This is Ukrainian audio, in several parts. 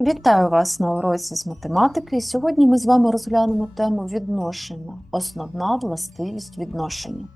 Вітаю вас на уроці з математики. Сьогодні ми з вами розглянемо тему відношення, основна властивість відношення.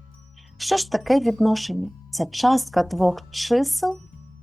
Що ж таке відношення? Це частка двох чисел,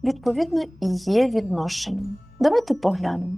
відповідно, і є відношенням. Давайте поглянемо.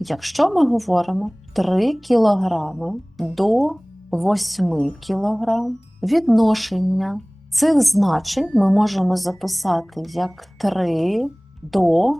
Якщо ми говоримо 3 кг до 8 кг, відношення цих значень ми можемо записати як 3 до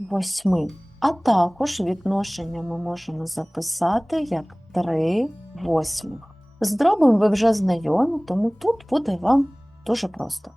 8. А також відношення ми можемо записати як 3 восьмих. З дробом ви вже знайомі, тому тут буде вам дуже просто.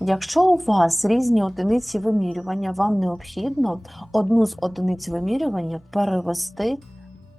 Якщо у вас різні одиниці вимірювання, вам необхідно одну з одиниць вимірювання перевести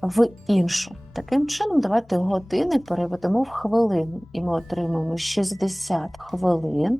в іншу. Таким чином, давайте години переведемо в хвилини, і ми отримаємо 60 хвилин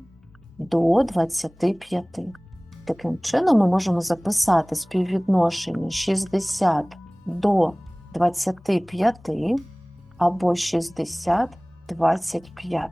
до 25. Таким чином, ми можемо записати співвідношення 60 до 25 або 60 25.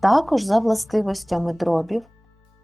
Також за властивостями дробів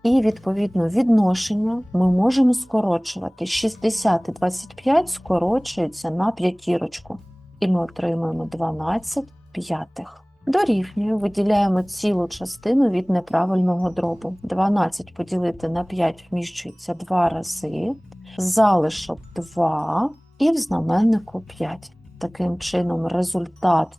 і відповідно відношення ми можемо скорочувати 60 і 25 скорочуються на п'ятірочку, і ми отримуємо 12 п'ятих. Дорівнює, виділяємо цілу частину від неправильного дробу. 12 поділити на 5 вміщується 2 рази, залишок 2 і в знаменнику 5. Таким чином, результат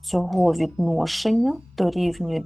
цього відношення дорівнює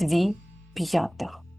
2,2.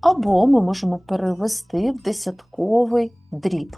Або ми можемо перевести в десятковий дріб.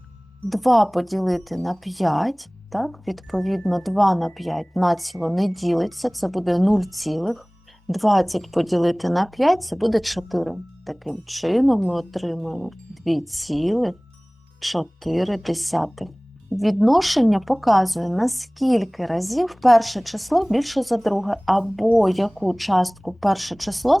2 поділити на 5, так, відповідно, 2 на 5 націло не ділиться, це буде 0 цілих. 20 поділити на 5 це буде 4. Таким чином ми отримуємо 2,4. Відношення показує, наскільки разів перше число більше за друге, або яку частку перше число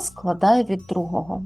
складає від другого.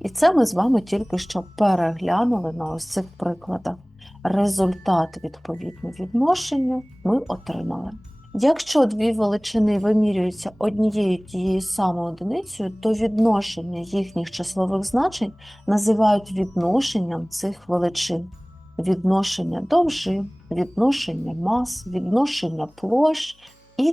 І це ми з вами тільки що переглянули на ось цих прикладах. Результат відповідно відношення ми отримали. Якщо дві величини вимірюються однією тією самою одиницею, то відношення їхніх числових значень називають відношенням цих величин. Відношення довжин, відношення мас, відношення площ і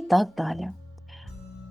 так далі.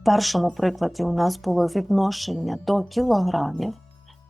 В першому прикладі у нас було відношення до кілограмів,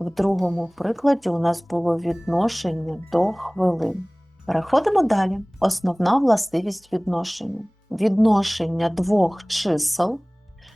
в другому прикладі у нас було відношення до хвилин. Переходимо далі. Основна властивість відношення. Відношення двох чисел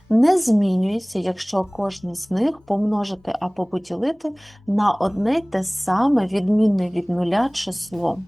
не змінюється, якщо кожне з них помножити або поділити на одне й те саме відмінне від нуля число.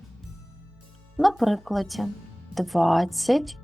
На прикладі 20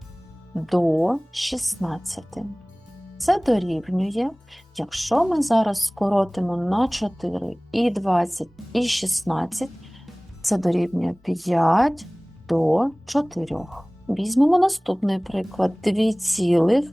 до 16. Це дорівнює, якщо ми зараз скоротимо на 4 і 20 і 16, це дорівнює 5 до 4. Візьмемо наступний приклад. 2 цілих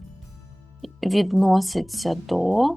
відноситься до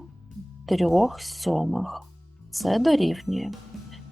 3 сьомих. Це дорівнює.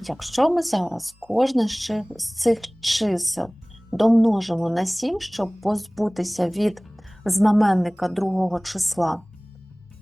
Якщо ми зараз кожне з цих чисел домножимо на 7, щоб позбутися від знаменника другого числа,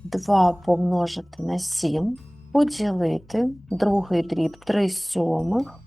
2 помножити на 7, поділити другий дріб 3 сьомих,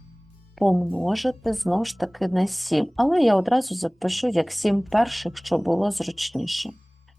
помножити знову ж таки на 7. Але я одразу запишу як 7 перших, щоб було зручніше.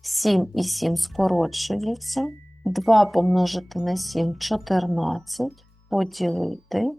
7 і 7 скорочується. 2 помножити на 7 14, поділити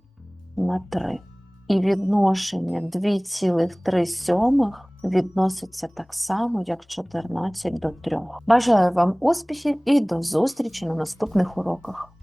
на 3. І відношення 2,3 сьомих відноситься так само, як 14 до 3. Бажаю вам успіхів і до зустрічі на наступних уроках.